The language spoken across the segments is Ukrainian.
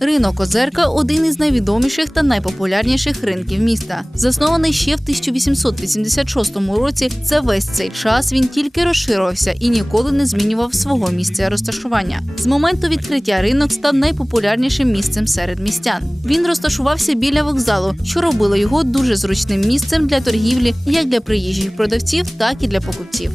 Ринок Озерка один із найвідоміших та найпопулярніших ринків міста. Заснований ще в 1886 році. За весь цей час він тільки розширювався і ніколи не змінював свого місця розташування. З моменту відкриття ринок став найпопулярнішим місцем серед містян. Він розташувався біля вокзалу, що робило його дуже зручним місцем для торгівлі як для приїжджих продавців, так і для покупців.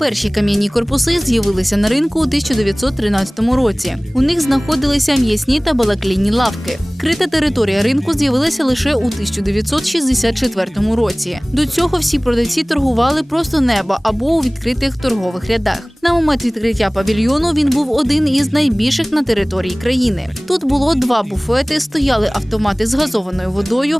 Перші кам'яні корпуси з'явилися на ринку у 1913 році. У них знаходилися м'ясні та балаклійні лавки. Крита територія ринку з'явилася лише у 1964 році. До цього всі продавці торгували просто неба або у відкритих торгових рядах. На момент відкриття павільйону він був один із найбільших на території країни. Тут було два буфети, стояли автомати з газованою водою,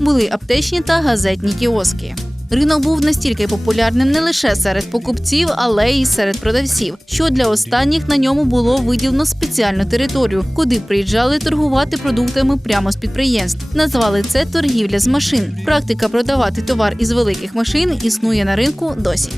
були аптечні та газетні кіоски. Ринок був настільки популярним не лише серед покупців, але й серед продавців. Що для останніх на ньому було виділено спеціальну територію, куди приїжджали торгувати продуктами прямо з підприємств. Назвали це торгівля з машин. Практика продавати товар із великих машин існує на ринку досі.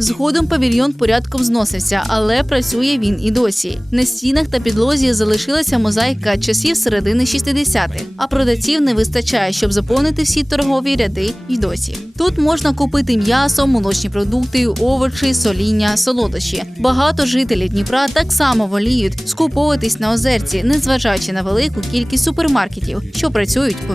Згодом павільйон порядком зносився, але працює він і досі. На стінах та підлозі залишилася мозаїка часів середини 60-х, а продавців не вистачає, щоб заповнити всі торгові ряди й досі. Тут можна купити м'ясо, молочні продукти, овочі, соління, солодощі. Багато жителів Дніпра так само воліють скуповуватись на озерці, незважаючи на велику кількість супермаркетів, що працюють по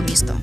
місту.